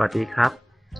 วัสดีครับ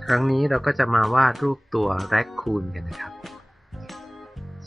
ครั้งนี้เราก็จะมาวาดรูปตัวแรคคูนกันนะครับ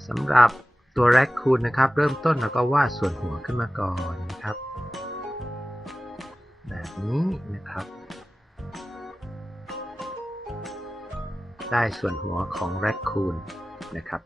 สำหรับตัวแรคคูนนะครับ เริ่มต้นเราก็วาดส่วนหัวขึ้นมาก่อนนะครับ แบบนี้นะครับ ได้ส่วนหัวของแรคคูนนะครับ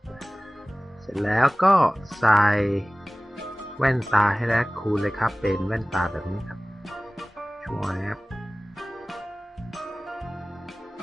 เสร็จแล้วก็ใส่แว่นตาให้แรคคูนเลยครับ เป็นแว่นตาแบบนี้ครับช่วยครับ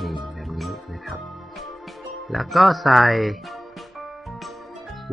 นี่แบบนี้นะครับ แล้วก็ใส่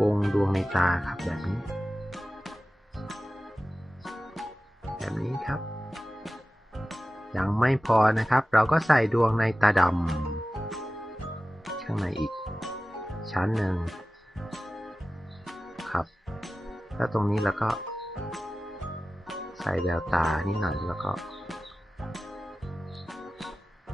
วงดวงในตาครับแบบนี้ แบบนี้ครับ ยังไม่พอนะครับ เราก็ใส่ดวงในตาดำข้างในอีก ชั้นหนึ่งครับ แล้วตรงนี้เราก็ใส่แววตานิดหน่อยแล้วก็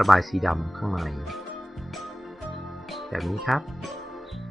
ระบายสีดำข้างใน แบบนี้ครับ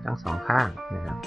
ทั้งสองข้างนะครับ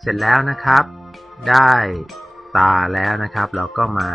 เสร็จแล้วนะครับ ได้ตาแล้วนะครับ เราก็มา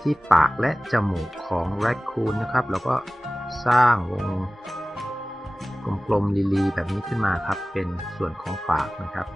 ที่ปากและจมูกของแรคคูนนะครับ เราก็สร้างวงกลมๆลีๆแบบนี้ขึ้นมาครับ เป็นส่วนของปากนะครับ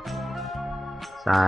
ใส่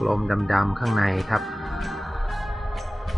กลมๆดำๆข้างในครับ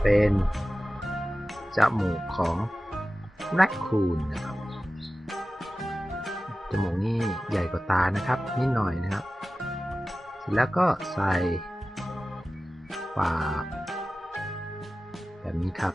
เป็นจมูกของแรคคูนนะครับ จมูกนี่ใหญ่กว่าตานะครับ นิดหน่อยนะครับ เสร็จแล้วก็ใส่ปากแบบนี้ครับ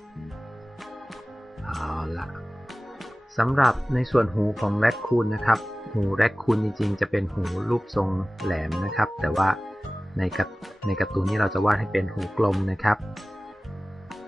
เอาละสำหรับในส่วนหูของแรคคูนนะครับ หูแรคคูนจริงๆ จะเป็นหูรูปทรงแหลมนะครับ แต่ว่าในกับในการ์ตูนนี้เราจะวาดให้เป็นหูกลมนะครับ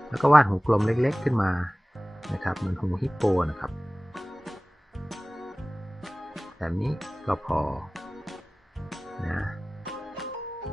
แล้วก็วาดหูกลมเล็กๆขึ้นมานะครับเหมือนหูฮิปโปนะครับ แบบนี้ก็พอนะ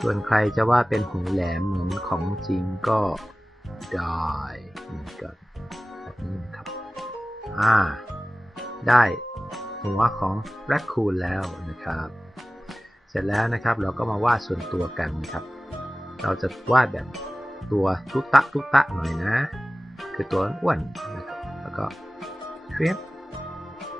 ส่วนใครจะวาดเป็นหูแหลมเหมือนของจริงก็ได้เหมือนกันแบบนี้นะครับอ่าได้หัวของแรคคูนแล้วนะครับ เสร็จแล้วนะครับเราก็มาวาดส่วนตัวกันนะครับ เราจะวาดแบบ ตัวตุ๊ตะตุ๊ตะหน่อยนะ คือตัวอ้วนนะครับแล้วก็ชวบ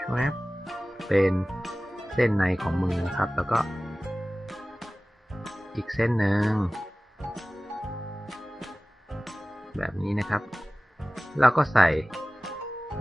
ชวบเป็นเส้นในของมือนะครับ แล้วก็ อีกเส้นหนึ่งแบบนี้นะครับ เราก็ใส่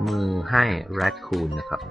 มือให้แรคคูนนะครับ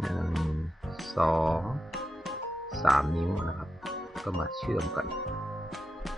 หนึ่งสองสามนิ้วนะครับ ก็มาเชื่อมกัน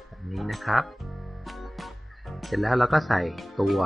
แบบนี้นะครับ เสร็จแล้วเราก็ใส่ตัว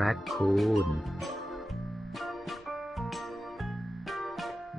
raccoon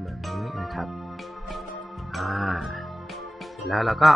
แบบนี้นะครับอ่าเสร็จแล้วเราก็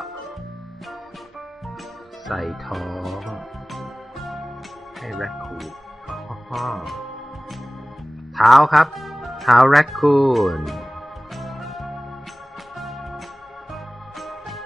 ใส่ท้องให้ raccoon อ้อเท้าครับ เท้า raccoon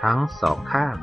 ทั้งสองข้าง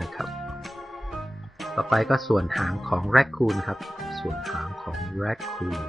นะครับ ต่อไปก็ส่วนหางของแรคคูนครับ ส่วนหางของแรคคูน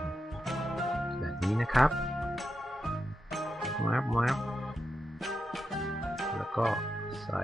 แบบนี้นะครับมับมับแล้วก็ใส่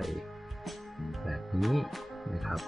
แบบนี้นะครับ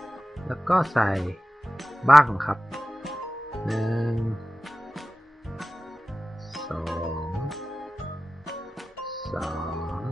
แล้วก็ใส่บ้างครับหนึ่งสอง สาม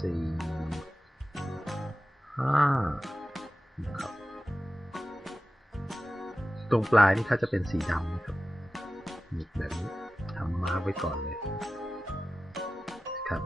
สี่ห้านะครับ ตรงปลายนี่เขาจะเป็นสีดำนะครับนี่แบบนี้ทำมาร์คไว้ก่อนเลยนะครับ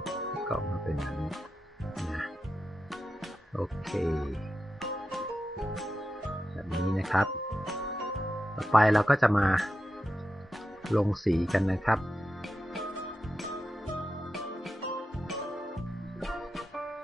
ก็มาเป็นแบบนี้นะโอเค แบบนี้นะครับ ต่อไปเราก็จะมาลงสีกันนะครับ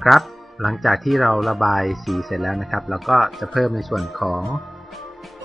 ครับ หลังจากที่เราระบายสีเสร็จแล้วนะครับ เราก็จะเพิ่มในส่วนของ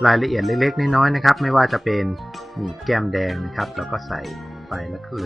รายละเอียดเล็กๆ น้อยๆนะครับ ไม่ว่าจะเป็นนี่แก้มแดงนะครับแล้วก็ใส่ไปแล้วคือ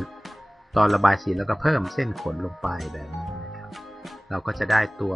ตอนระบายสีแล้วก็เพิ่มเส้นขนลงไปแบบนี้นะครับ เราก็จะได้ตัว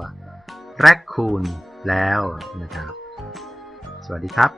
แรคคูนแล้วนะครับ สวัสดีครับ